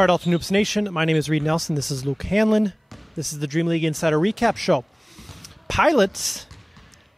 All right, Ultimate Hoops Nation. My name is Reed Nelson. This is Luke Hanlon. This is the Dream League Insider Recap Show. Pilots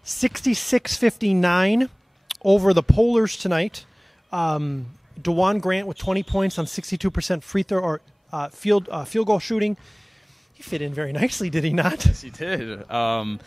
66 59 over the Polars tonight. Um, Dewan Grant with 20 points on 62% free throw or uh, field uh, field goal shooting. He fit in very nicely, did he not? Yes, he did. Um,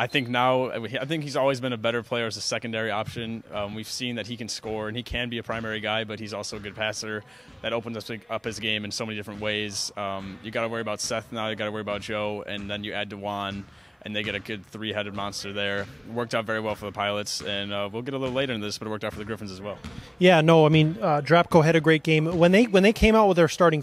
I think now, I think he's always been a better player as a secondary option. Um, we've seen that he can score and he can be a primary guy, but he's also a good passer. That opens up his game in so many different ways. Um, you got to worry about Seth now. You got to worry about Joe, and then you add Dewan, and they get a good three-headed monster there. It worked out very well for the Pilots, and uh, we'll get a little later in this, but it worked out for the Griffins as well. Yeah, no, I mean uh, Drapko had a great game when they when they came out with their starting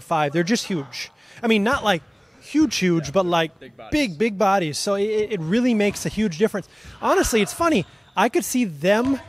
five. They're just huge. I mean, not like huge, huge, yeah, but like big, big, big, bodies. So it, it really makes a huge difference. Honestly, it's funny. I could see them,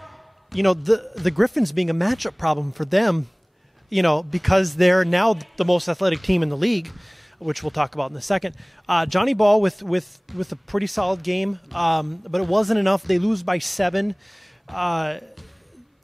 you know, the the Griffins being a matchup problem for them, you know, because they're now the most athletic team in the league, which we'll talk about in a second. Uh, Johnny Ball with with with a pretty solid game, um, but it wasn't enough. They lose by seven. Uh,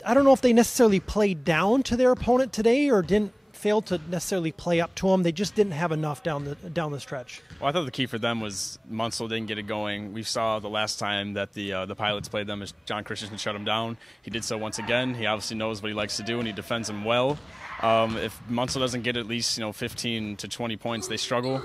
I don't know if they necessarily played down to their opponent today or didn't failed to necessarily play up to them. They just didn't have enough down the down the stretch. Well, I thought the key for them was Munsell didn't get it going. We saw the last time that the uh, the pilots played them as John Christensen shut them down. He did so once again. He obviously knows what he likes to do and he defends them well. Um, if Munsell doesn't get at least you know 15 to 20 points, they struggle.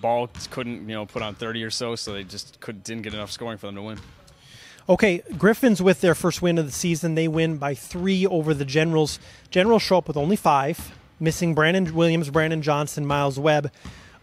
Ball couldn't you know put on 30 or so, so they just could didn't get enough scoring for them to win. Okay, Griffins with their first win of the season, they win by three over the Generals. Generals show up with only five missing Brandon Williams, Brandon Johnson, Miles Webb.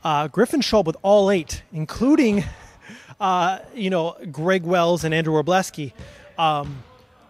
Uh, Griffin up with all eight, including, uh, you know, Greg Wells and Andrew Wrobleski. Um,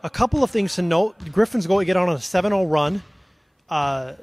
a couple of things to note: Griffins go get on a 7-0 run. Uh,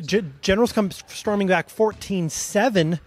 G- Generals come storming back 14-7.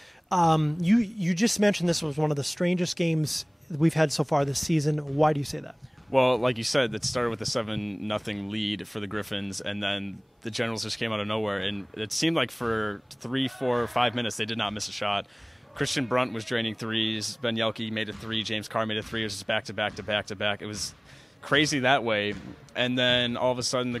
Um, you you just mentioned this was one of the strangest games we've had so far this season. Why do you say that? Well, like you said, it started with a seven nothing lead for the Griffins, and then the Generals just came out of nowhere, and it seemed like for three, four, five minutes they did not miss a shot. Christian Brunt was draining threes. Ben Yelke made a three. James Carr made a three. It was just back to back to back to back. It was crazy that way. And then all of a sudden the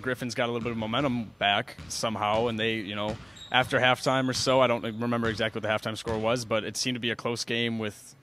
Griffins got a little bit of momentum back somehow, and they, you know, after halftime or so, I don't remember exactly what the halftime score was, but it seemed to be a close game with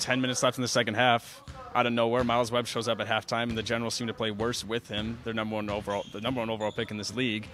10 minutes left in the second half out of nowhere, Miles Webb shows up at halftime, and the Generals seem to play worse with him. Their number one overall, the number one overall pick in this league.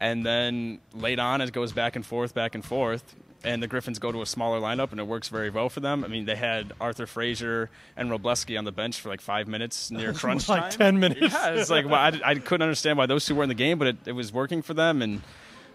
And then late on, it goes back and forth, back and forth. And the Griffins go to a smaller lineup, and it works very well for them. I mean, they had Arthur Frazier and Wrobleski on the bench for like five minutes near crunch like time. ten minutes. Yeah, it's like well, I, I couldn't understand why those two were in the game, but it, it was working for them. And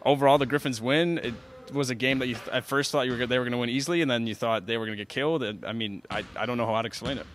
overall, the Griffins win. It, was a game that you at first thought you were they were going to win easily, and then you thought they were going to get killed. I mean, I, I don't know how to explain it.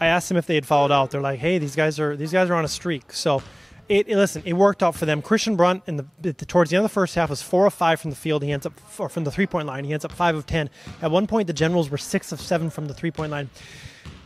I asked them if they had followed out. They're like, "Hey, these guys are these guys are on a streak." So, it, it listen, it worked out for them. Christian Brunt in the, the, towards the end of the first half was four of five from the field. He ends up or from the three point line. He ends up five of ten. At one point, the Generals were six of seven from the three point line.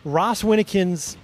Ross Winnekins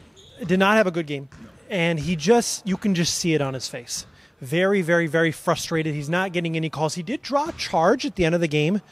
did not have a good game, and he just you can just see it on his face. Very, very, very frustrated. He's not getting any calls. He did draw a charge at the end of the game,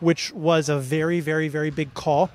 which was a very, very, very big call,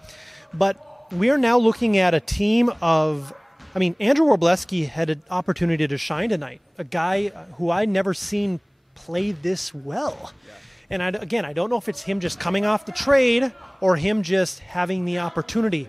but we are now looking at a team of I mean, Andrew Wrobleski had an opportunity to shine tonight. A guy uh, who I never seen play this well. Yeah. And I, again, I don't know if it's him just coming off the trade or him just having the opportunity.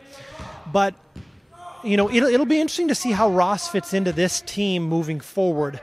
But you know, it'll, it'll be interesting to see how Ross fits into this team moving forward.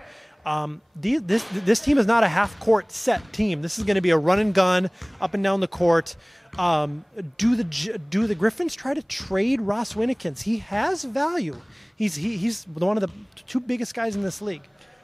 Um, this this team is not a half court set team. This is going to be a run and gun up and down the court. Um, do the do the Griffins try to trade Ross Winnekins? He has value. He's he, he's one of the two biggest guys in this league.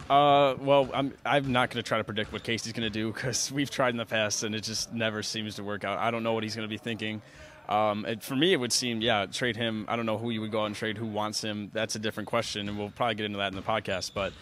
Uh, well, I'm I'm not going to try to predict what Casey's going to do because we've tried in the past and it just never seems to work out. I don't know what he's going to be thinking. Um, it, for me, it would seem, yeah, trade him. I don't know who you would go out and trade, who wants him. That's a different question, and we'll probably get into that in the podcast. But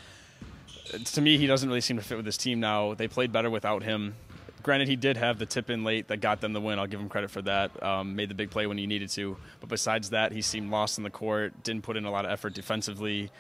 to me, he doesn't really seem to fit with this team now. They played better without him. Granted, he did have the tip in late that got them the win. I'll give him credit for that. Um, made the big play when he needed to. But besides that, he seemed lost in the court. Didn't put in a lot of effort defensively,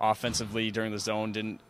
offensively during the zone. Didn't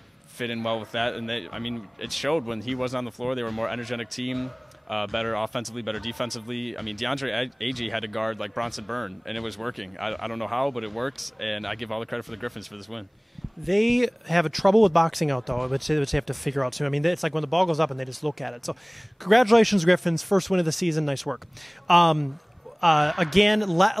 fit in well with that. And they, I mean, it showed when he wasn't on the floor. They were a more energetic team. Uh, better offensively, better defensively. I mean, DeAndre Agee had to guard like Bronson Byrne, and it was working. I, I don't know how, but it worked, and I give all the credit for the Griffins for this win. They have a trouble with boxing out though, which, which they have to figure out soon. I mean, it's like when the ball goes up and they just look at it. So, congratulations, Griffins! First win of the season. Nice work. Um, uh, again, la-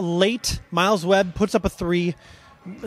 late Miles Webb puts up a three,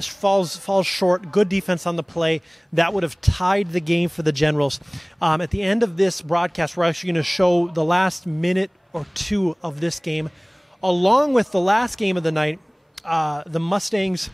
falls falls short. Good defense on the play that would have tied the game for the Generals. Um, at the end of this broadcast, we're actually going to show the last minute or two of this game, along with the last game of the night, uh, the Mustangs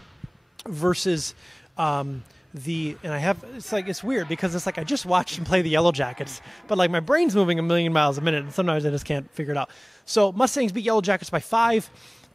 versus. Um, the and I have it's like it's weird because it's like I just watched him play the Yellow Jackets, but like my brain's moving a million miles a minute, and sometimes I just can't figure it out. So Mustangs beat Yellow Jackets by five.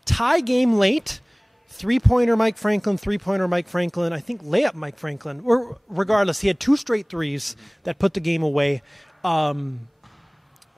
Tie game late. Three pointer Mike Franklin, three pointer Mike Franklin. I think layup Mike Franklin. Or regardless, he had two straight threes that put the game away. Um,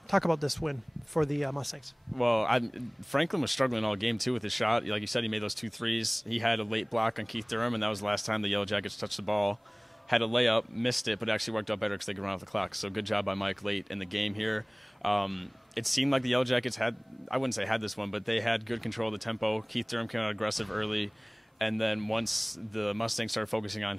talk about this win for the uh, Mustangs. Well, I, Franklin was struggling all game too with his shot. Like you said, he made those two threes. He had a late block on Keith Durham, and that was the last time the Yellow Jackets touched the ball. Had a layup, missed it, but it actually worked out better because they could run off the clock. So good job by Mike late in the game here. Um, it seemed like the Yellow Jackets had, I wouldn't say had this one, but they had good control of the tempo. Keith Durham came out aggressive early. And then once the Mustangs started focusing on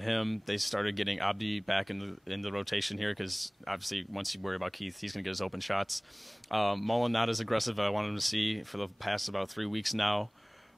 him, they started getting Abdi back in the in the rotation here because obviously once you worry about Keith, he's going to get his open shots. Um, Mullen not as aggressive as I wanted him to see for the past about three weeks now.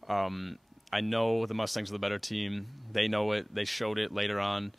Um, I know the Mustangs are the better team. They know it. They showed it later on.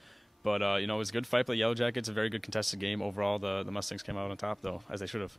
But uh, you know, it was a good fight by the Yellow Jackets. A very good contested game overall. The the Mustangs came out on top though, as they should have.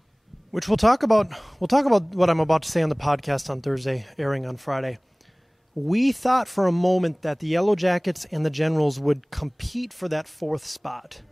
Which we'll talk about. We'll talk about what I'm about to say on the podcast on Thursday, airing on Friday. We thought for a moment that the Yellow Jackets and the Generals would compete for that fourth spot.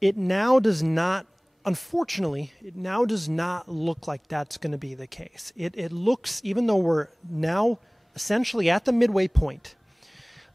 It now does not, unfortunately, it now does not look like that's going to be the case. It, it looks, even though we're now essentially at the midway point,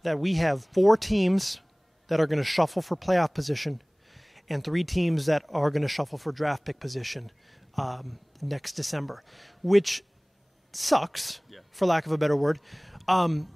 that we have four teams that are going to shuffle for playoff position and three teams that are going to shuffle for draft pick position um, next December, which sucks, yeah. for lack of a better word. Um,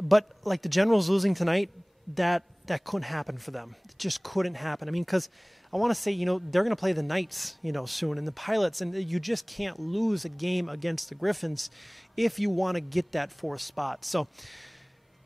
but like the Generals losing tonight, that that couldn't happen for them. It just couldn't happen. I mean, because I want to say, you know, they're going to play the Knights, you know, soon, and the Pilots, and you just can't lose a game against the Griffins if you want to get that fourth spot. So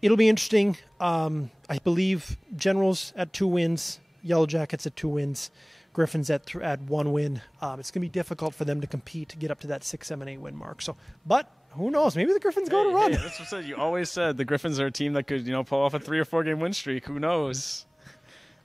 it'll be interesting. Um, I believe Generals at two wins, Yellow Jackets at two wins. Griffins at th- at one win. Um, it's going to be difficult for them to compete to get up to that six, seven, eight win mark. So, but who knows? Maybe the Griffins go to run. Hey, that's what I said. You always said the Griffins are a team that could, you know, pull off a three or four game win streak. Who knows?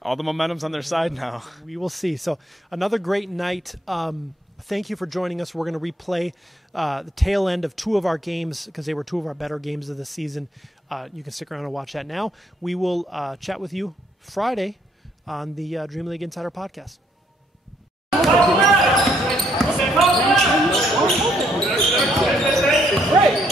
All the momentum's on their side now. We will see. So another great night. Um, thank you for joining us. We're going to replay uh, the tail end of two of our games because they were two of our better games of the season. Uh, you can stick around and watch that now. We will uh, chat with you Friday on the uh, Dream League Insider podcast.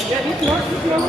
Yeah, he's not. He's not.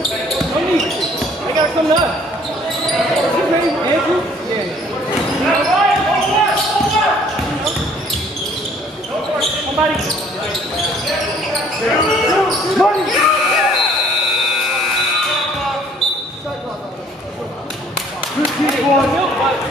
No need. They gotta come to us. Okay, Andrew? Yeah. Somebody. Money.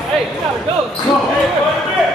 Hey, you gotta go. looking to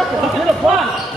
30 seconds. Hit a block.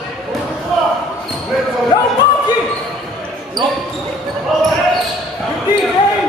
No monkey. Nope. You did, hey.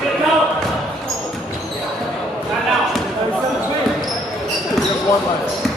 Get out. Not out. There's one left.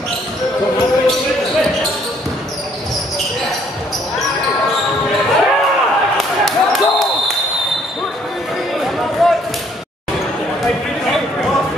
Hey, hey,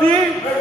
de